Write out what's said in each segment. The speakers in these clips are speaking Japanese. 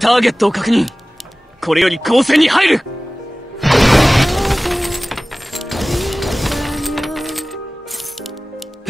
ターゲットを確認。これより光線に入る。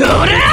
あれ？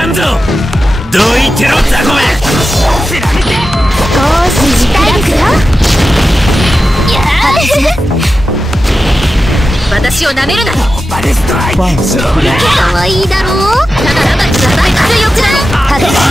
さんぞ。どいてろザコメ少し痛いですよ発揮します私を舐めるな。よバレストライクかわい。い。だろうただただ強くだ発揮しま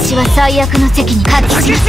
す私は最悪の席に発揮します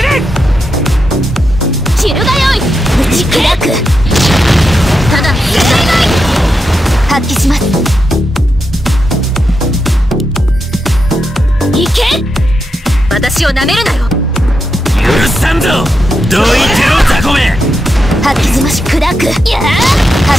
散るがよい。打ち砕くただ発揮しますいけ。私を舐めるなよ。許さんぞ。どいてろザコメ発揮します砕く。発揮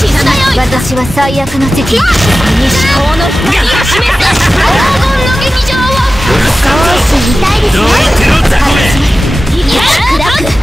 します私は最悪の敵。に思考の光を示す黄金の劇場を許さんぞ。少し痛いですよどいてろザコメいけ砕く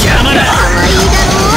邪魔だ。かわいいだろう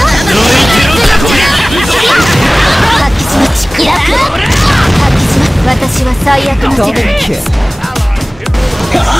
最悪の敵にいけた。だバ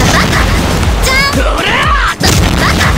カじゃあバカ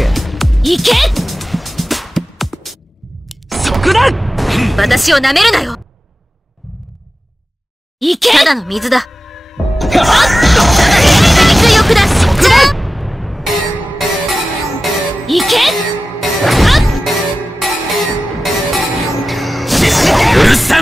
やいけ。こだ私を舐めるなよいけ。ただの水だ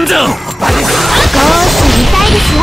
許さんぞ少し痛いですよ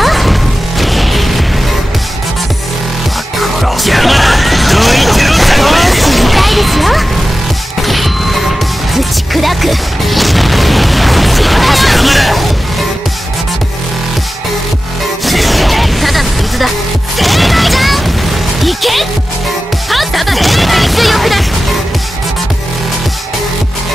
邪魔。だどいてろザコ少し痛いですよ打ち砕く邪魔。だ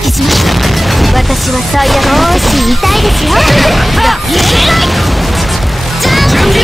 発揮します私は最悪少し痛いですよいけないじゃん許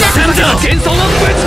さんぞ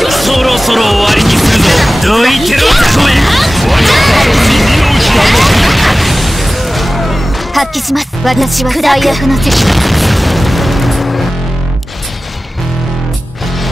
そろそろ終わりにするぞどいてろザコ発揮します。私は最悪の敵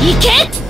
いけ！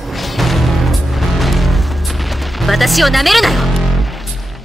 私を舐めるなよ。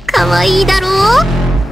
可愛いだろう？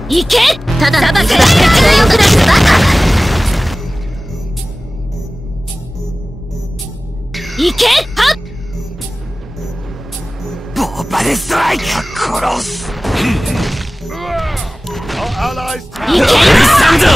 いけ！ただの水だ強くだバカいけ！はっ！ボーバレストライク！殺す！いけ！許さんぞ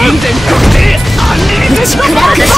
人間国定！アンリミテッち暗く少し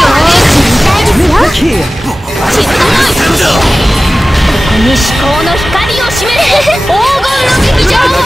痛いですよちっとも。さんぞ西高の光を示す黄金の劇場ただ。の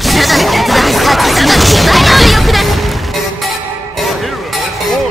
水だ。発揮する最強力だ。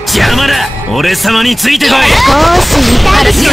邪魔だ。俺様についてこい少し痛いですよ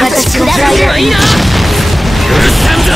私は最悪許さんぞ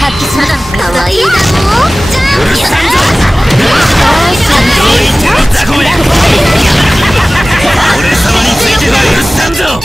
発揮します可愛いだ。ろじゃ許さんぞ俺様についてこい許さんぞ。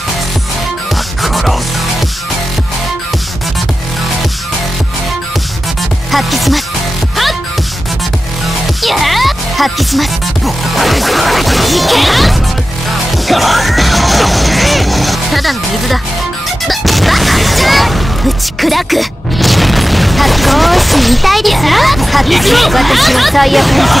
私は最悪の敵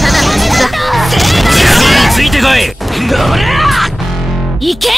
ただの水についてこい。どいて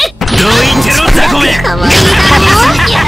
ろザコめかわいいだろや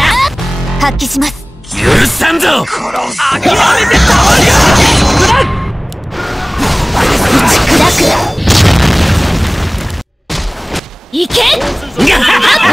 ー発揮します許さんぞ諦めてたまる。か打ち砕くいけ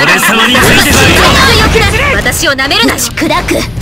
俺様についてこい私を舐めるな打ち砕く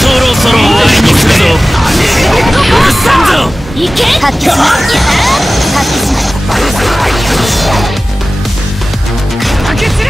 そろそろ終わりにするぞ。許さんぞ。いけ。発揮します発揮します開け。つれ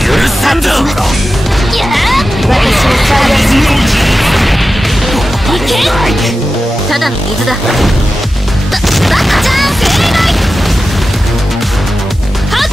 許さんぞ。や私を最悪にいけ。ただの水だばバカじゃん正解はっ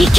いけ。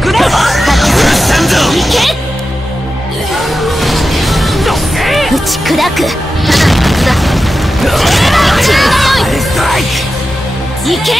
そこだサンゾいけ。打ち砕く。ただの水だいけ。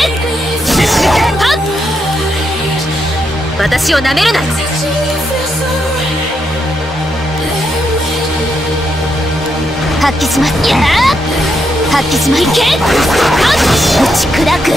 はっ。私を舐めるなよ。発揮しますや発揮します。いけ。はっ。打ち砕く。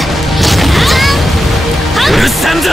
ウルスサンゾ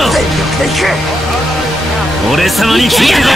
俺様についてこ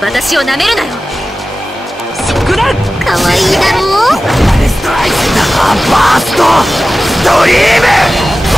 私を舐めるなよ。いそこだ。可愛いだろう。バースト。ドリーム。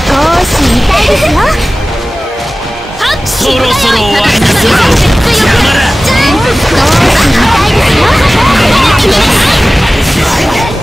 少し痛いですよ。そろそろ終わりにするぞ邪魔だ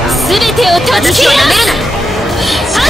すべてを断ち切るな。発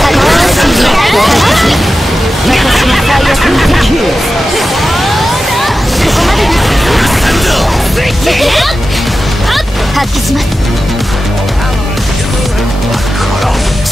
揮します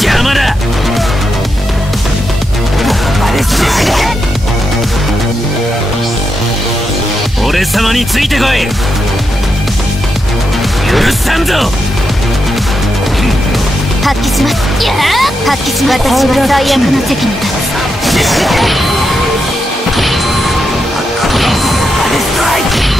邪魔だ俺様についてこい許さんぞ発揮します発揮します私は最悪の席に立つ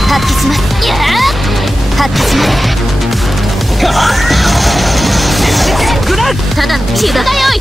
発揮します発揮しますただの傷だよい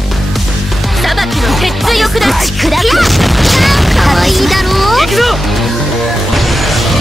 裁きの鉄槌欲だち砕くかわいいだろう。行くぞ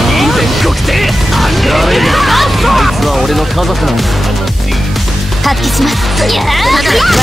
人間国定は俺の家族なんだ発揮しますただ私は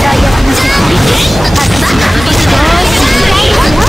最悪の席に発揮します少し痛いですよ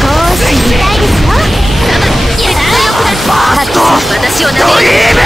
少し痛いですよ裁きの鉄槌欲だ発揮します私を舐める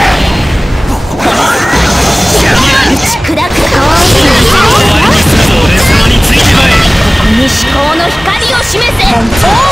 打ち砕くかわいい終わりにするぞ俺様についてこに至高の光を示せ黄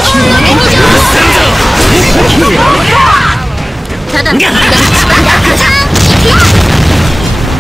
金の劇場ただの水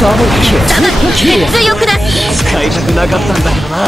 だ鉄槌欲だ使いたくなかったんだけどな。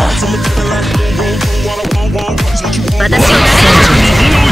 私を舐める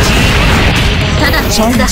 ただの水だ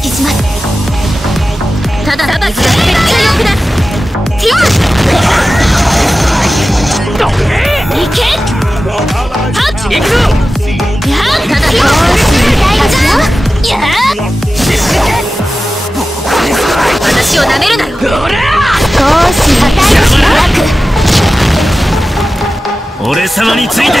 様についてこい。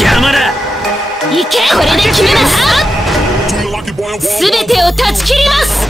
邪魔だ。いけこれで決めます。すべてを断ち切ります。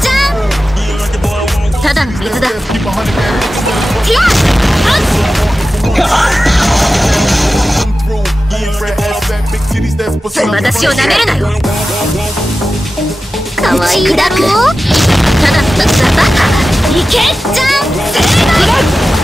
じゃん。ただの水だ。ティア私を舐めるなよ。かわいいだろただの水だバカ。いけじゃん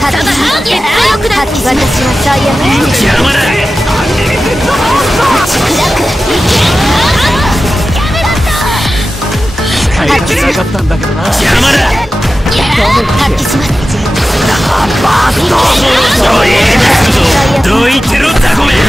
ただの鉄槌欲だ私は最悪の邪魔だ使いたくなかったんだけどな邪魔だ発揮しますどいてろザコメこ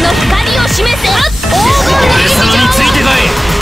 の光を示せ黄金の俺様についてこい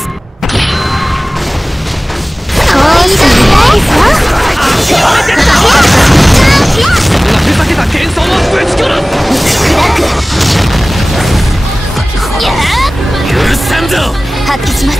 発揮します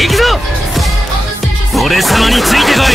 行くぞ。俺様についてこい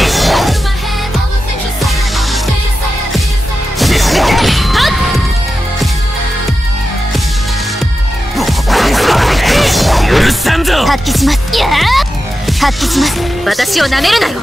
許さんぞ発揮します発揮します私を舐めるなよ?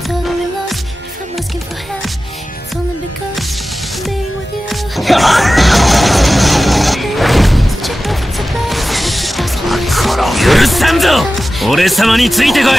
許さんぞ俺様についてこい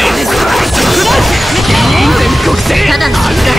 ただの傷だ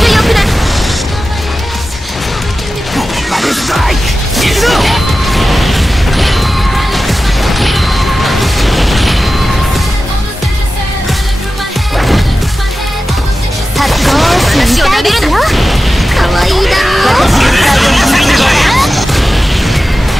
強くなる行くぞ私を舐めるなよ可愛いだろ俺様についてこ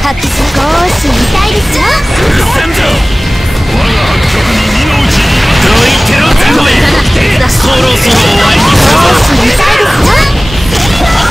発揮し少し痛いですよい。許さんぞどいてろザコメそろそろ終わりにする少し痛いですよ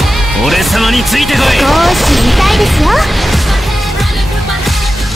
俺様についてこい。少し痛いですよ。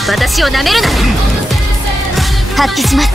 私を舐めるな。発揮します。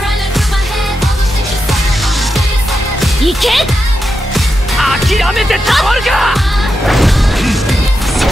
行け。諦めてたまるか。少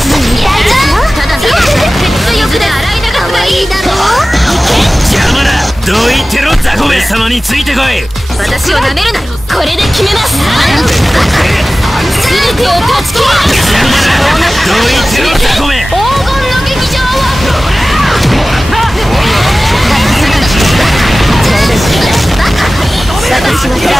し痛いですよ。ただで洗い流すがいいだろ邪魔だどいてろザコメ。様についてこい。私を舐めるなよ。これで決めます。全てを断ち切る邪魔だどいてろザコメ。黄金の劇場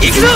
行くぞ。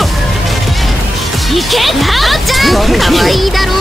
行け。はっちゃん可愛いだろ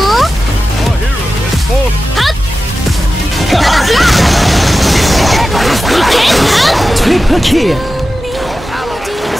トリ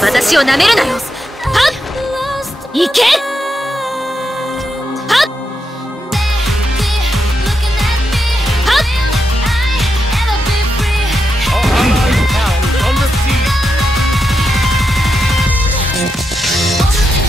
私を舐めるなよはっ行けはっはっ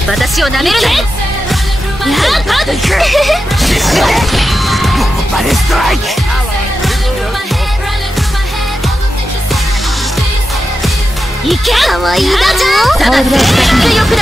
私を舐めるなよはっはっ行け可愛いだろただ絶力だ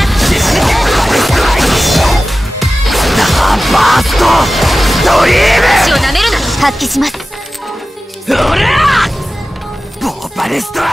私を舐めるな発揮します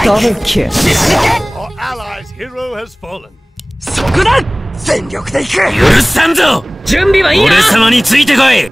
ダブルキル Our allies' hero has fallen. そこだ全力で行く許さんぞ準備はいい俺様についてこい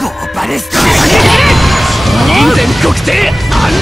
ボーバレスト人全国帝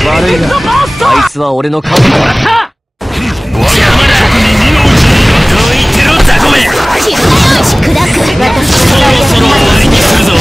悪いがあいつは俺の顔邪魔だどいてろザコメ砕く私そろそろ終わりにするぞ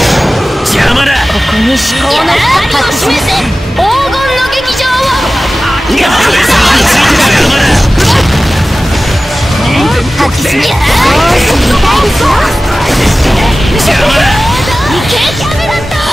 邪魔だここに思考の光を示せ黄金の劇場を俺様についてい邪魔だ発揮す少し痛いですよ邪魔だ行け発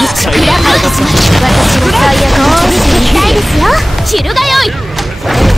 揮します私は最悪少し痛いですよ。散るがよい。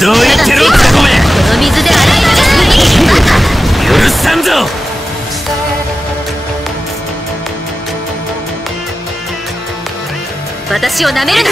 どうやってロックごめんこの水で洗い流す許さんぞ私をなめる？な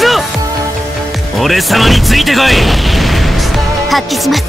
俺様についてこい発揮します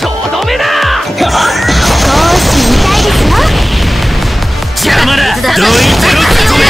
とどめだ少し見たいですよ邪魔だどういったロックごめん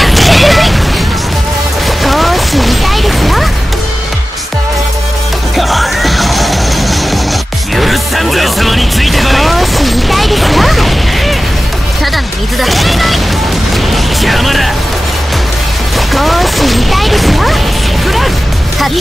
少し見たいですよ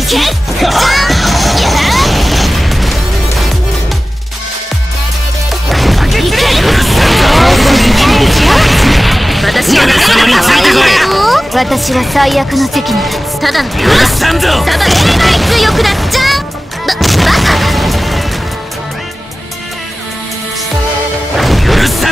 し私を舐める。俺様についてこい。私は最悪の席に立つ。ただの許さんぞただ強くなっちゃう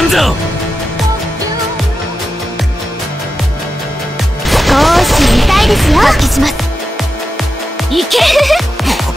んぞ。少し痛いですよ発揮します。カいけ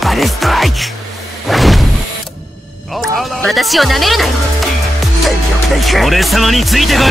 バレストライク。私を舐めるなよ。俺様についてこい。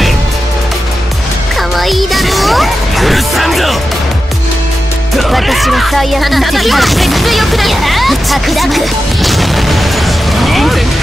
可愛いだろ許さんぞ。私は最悪ただただ。の席に立つ強く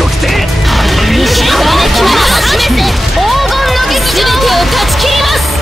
なっちゃう発揮します全国で黄金の劇全て。を断ち切ります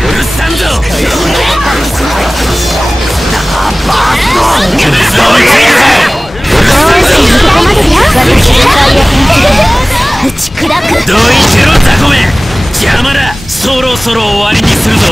許さんぞどいてろザコメ邪魔だそろそろ終わりにするぞ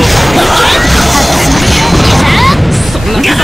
邪魔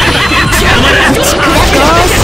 だ少し痛いですよ私は最俺様についてこい許さんぞ発揮し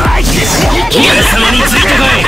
様についてこい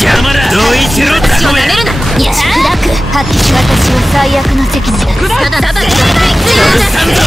邪魔だどいてろザコメ私を舐めるな打ち砕く発揮し私は最悪の席に立つただただ強く許さんぞ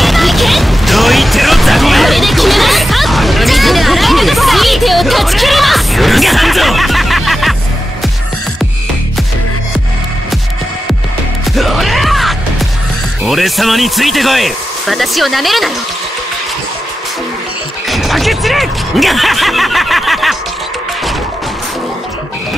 どいてろザコメこれで決めます水で洗い流す全てを断ち切ります許さんぞ俺様についてこい。私を舐めるなよ。駆けつれ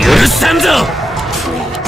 許さんぞ!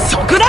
そこだ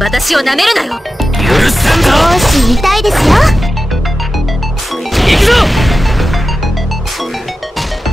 私を舐めるなよ!許さんぞ!少し痛いですよ!行くぞ!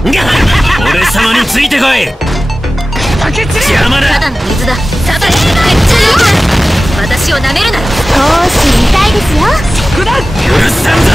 俺様についてこい!駆けつれ邪魔ただだの水だ。ただ強くな私を舐めるな。よ少し痛いですよ。許さんぞ。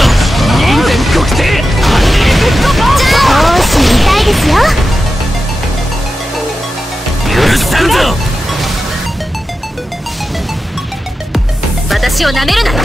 全国帝少し痛いですよ。許さんぞ。私を舐めるな。よ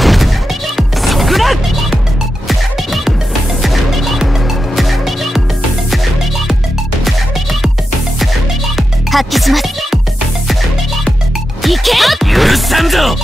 そ発揮します。いけ！許さんぞ！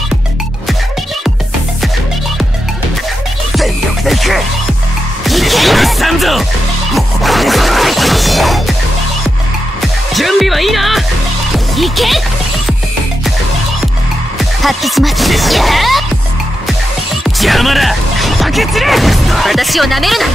全力で行く許さんぞ！準備はいいな！いけ！発揮します。邪魔だ！駆けつれ私を舐めるな。よ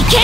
いけ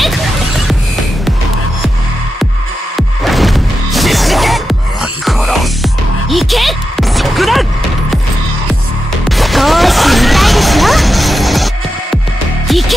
いけ！そこだ少し痛いですよいけ！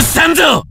さんぞ！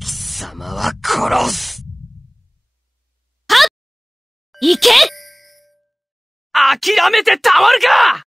貴様は殺す！いけ！諦めてたまるか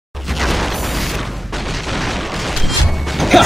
と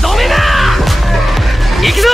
どめだ行くぞ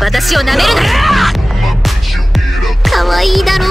私を舐めるなよわいいだろう。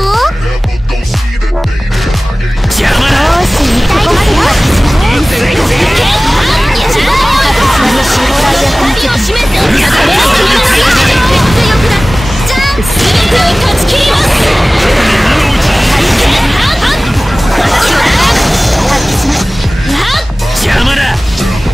邪魔だ少し見たいですよ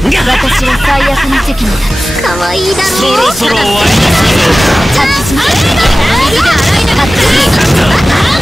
私は最悪の席に立つかわいだろそろそろ終わりにする。ぞ発揮します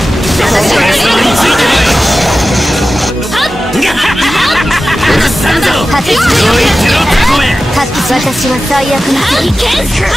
発揮俺様についてこいうる。さんぞ発揮しどいてろタコめ発揮し私は最悪の席に立つうる。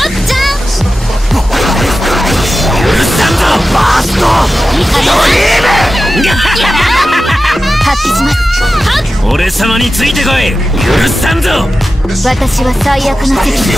さんぞバースト発揮します俺様についてこい許さんぞ。私は最悪の席に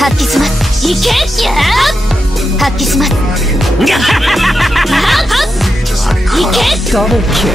発揮します。いけ発揮します。いけ Double kill.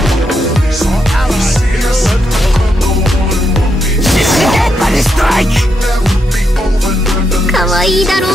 かわいいだろう。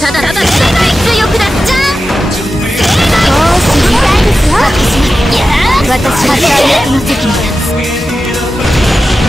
ただただ強くだっちゃ少し見たいですよ発揮します私は最悪の席に立つ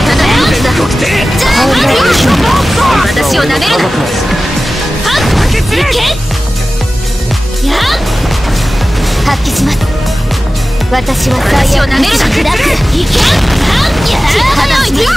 ただ一つだじゃあ私を舐めるなはっいけやっ発揮します私は最悪の席に立ついけはっただ一つだ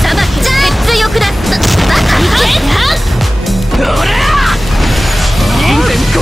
さばき強くだバカいけはっ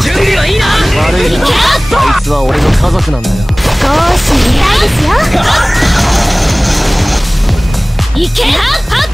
準備はいいな悪いな。あいつは俺の家族なんだよ。ですよいけはっ。はっ。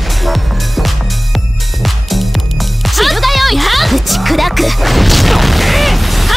チルだよいはっ。打ち砕くは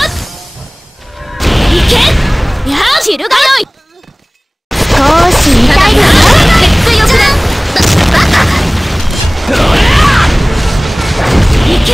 っ。いけやっ。チルだよい少し見たいですよ強くだババカいけ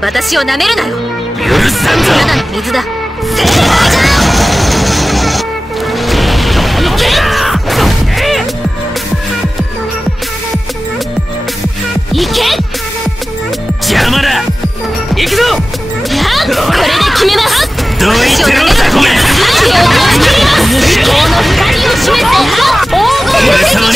私を舐めるなよ許さんぞただの水だせーじゃ行くぞ。やっこれで決めます。どいてろ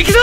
行くぞ！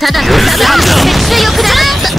ただの水だ強くだど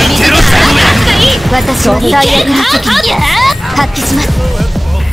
いてろタコめ私は最悪の責任発揮します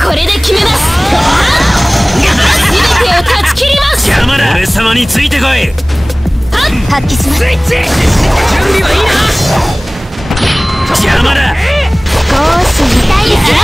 これで決めます全てを断ち切ります邪魔だ俺様についてこい発揮します準備はいいな邪魔だ少し見たいですよ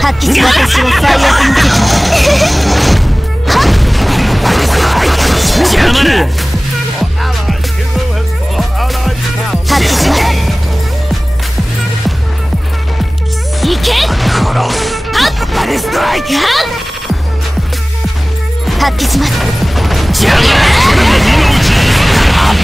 発揮し私は最悪の責任邪魔だ Allied hero has fallen. Allied now 発揮しますいけバレストライクやっ発揮します邪魔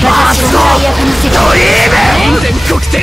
私は最悪の責任だ全国定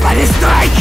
Company Strike!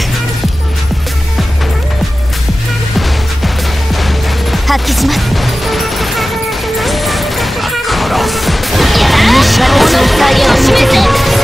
発揮します殺すやらし